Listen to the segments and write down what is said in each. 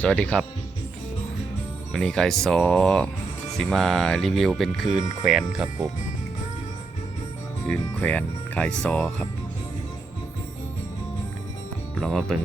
สวัสดีครับ วันนี้ไก่ซอสิมารีวิวเป็นคืนแขวนครับผม คืนแขวนไก่ซอครับ เรามาเป็น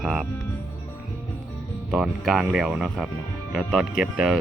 ภาพตอนกลางแล้วนะครับเนาะแล้วตอนเก็บเดอ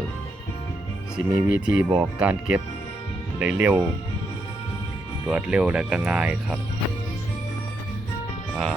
สิมีวิธีบอกการเก็บได้เร็วรวดเร็วและก็ง่ายครับอ่า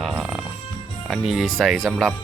อันนี้ใส่สำหรับ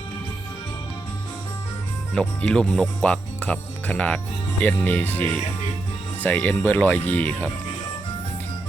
นกอีลุ่มนกกวักครับ ขนาดเอ็นนี่สิใส่เอ็นเบอร์ลอยยีครับ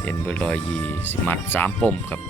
เอ็นเบอร์ลอยยีสิมัดสามปมครับ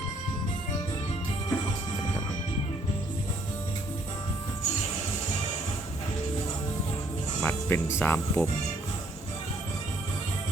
มัดเป็นสามปม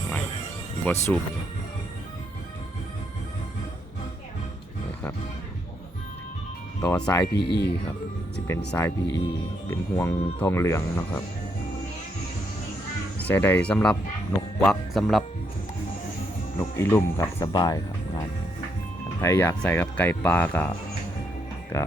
ไม่บวสูมนะครับ ต่อสาย PE ครับจะเป็นสาย PE เป็นห่วงทองเหลืองนะครับใส่ได้สำหรับนกวักสำหรับนกอีลุ่มครับสบายครับงานใครอยากใส่กับไก่ปลาก็ก็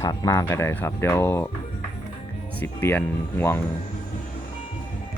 ถักมากก็ได้ครับ เดี๋ยวสิเปลี่ยนห่วง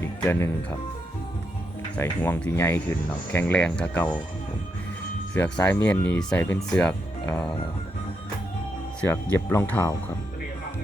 อีกเดือหนึ่งครับ ใส่ห่วงที่ใหญ่ขึ้นเนาะแข็งแรงก็เก่าเสือกสายเมียนนี่ใส่เป็นเสือกเอ่อ สือกเย็บรองเท้าครับ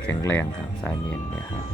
แข็งแรงครับสายเมียนนี่ยครับ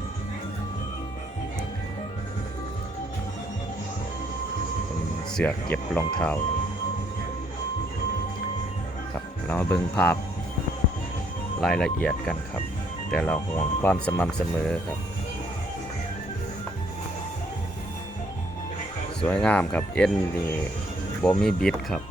เสือกเย็บรองเท้าครับเรามาเบิ่งภาพรายละเอียดกันครับ แต่เราห่วงความสม่ำเสมอครับ สวยงามครับเอ็นนี่บ่มีบิดครับ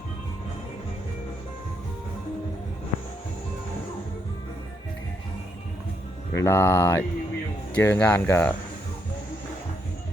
เวลาเจองานกับ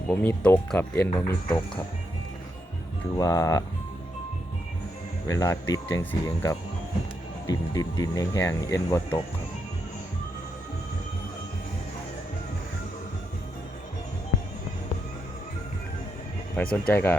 บ่มีตกครับ เอ็นบ่มีตกครับ คือว่า เวลาติดจังสียงกับดินดินดินแห้งๆเอ็นบ่ตกครับใครสนใจก็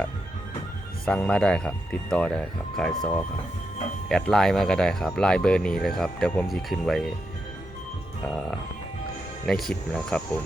สั่งมาได้ครับ ติดต่อได้ครับขายซอครับแอดไลน์มาก็ได้ครับไลน์เบอร์นี้เลยครับเดี๋ยวผมจะขึ้นไว้อ่อ ในคลิปนะครับผม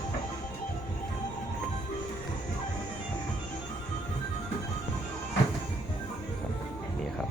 นี่ครับ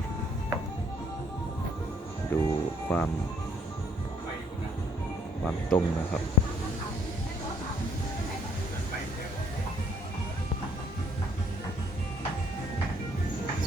ดูความความตรงนะครับ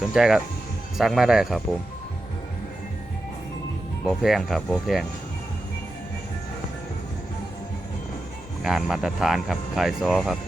สนใจก็สั่งมาได้ครับผมโบแพงครับโบแพง งานมาตรฐานครับขายซอครับ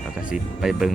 แล้วก็สิไปบึง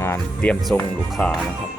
งานเตรียมทรงลูกค้านะครับ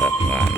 ครับงาน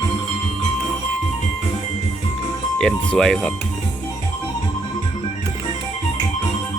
เอ็นสวยครับ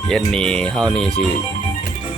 เย็นนี้เฮานี่สิ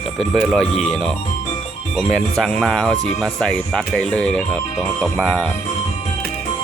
ก็เป็นเบอร์รอยยีเนาะบ่แมนสั่งมาเฮาสิมาใส่ตัดได้เลยเลยครับ ต้องต้องมา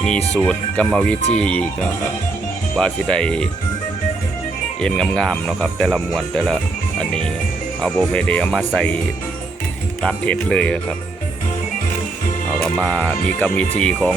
มีสูตรกรรมวิธีอีกนะครับว่าสิได้เอ็นงามๆเนาะครับ แต่ละมวนแต่ละอันนี้เอาโบ่แม่นได้เอามาใส่ตัดเผ็ดเลยนะครับเอาก็มามีกรรมวิธีของ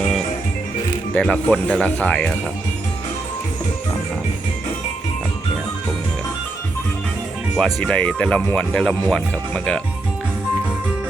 แต่ละคนแต่ละค่ายอะครับตามนั้น ว่าสิได้แต่ละมวนแต่ละมวนครับมันก็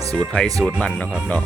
สูตรไผสูตรมันนะครับเนาะ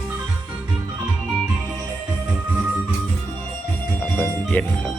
ครับเบิ่งเย็นครับ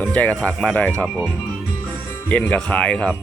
สนใจกระถักมาได้ครับผม เย็นกับขายครับ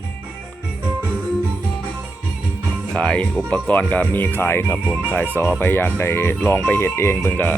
ขายอุปกรณ์ก็มีขายครับผมขายซอไปอยากได้ลองไปเห็ดเองเบิ่งก็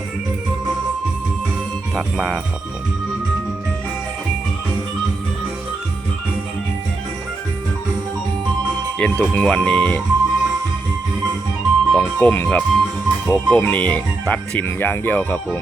ทักมาครับผมเย็นตุกงวนนี้ต้องก้มครับโบก้มนี่ตัดทิมอย่างเดียวครับผม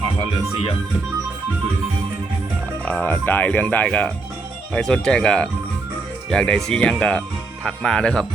อ่าเขาเหลือสี่อะอ่าได้เรื่องได้ก็ใครสนใจก็อยากได้สีหยังก็ทักมาเด้อครับ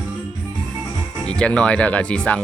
อีกจักหน่อยแต่ก็สิสั่ง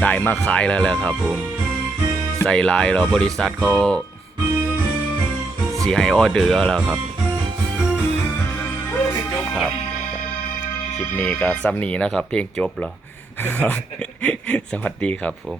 ได้มาขายแล้วแหละครับผมใส่ลายเราบริษัทเขาสีให้ออเดอร์แล้วครับ ครับคลิปนี้ก็ซ้ำนี้นะครับ เพียงจบแล้วสวัสดีครับผม